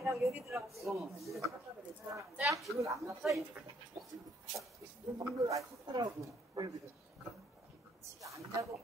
대학이랑 여기 들어가서 이걸 안 났어. 이걸 안 썼더라고. 그래, 그래. 안 자고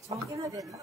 정리가 되나?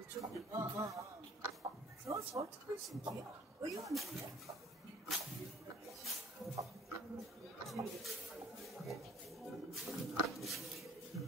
이쪽은 어, 어, 어. 저, 저 특별신기 의원인데?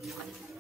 봐요.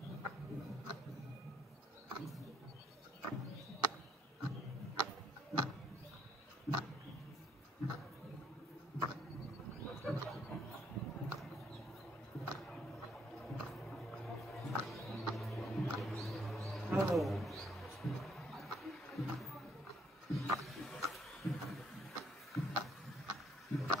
Mm-hmm.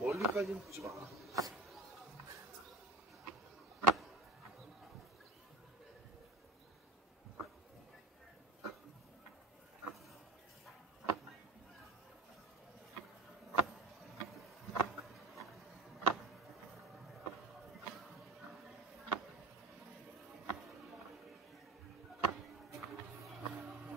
멀리까지는 보지 마.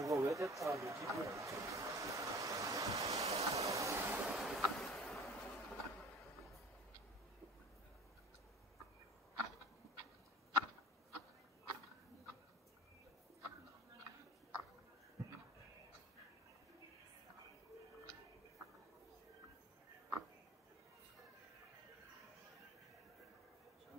그거 왜 대타 안 되지?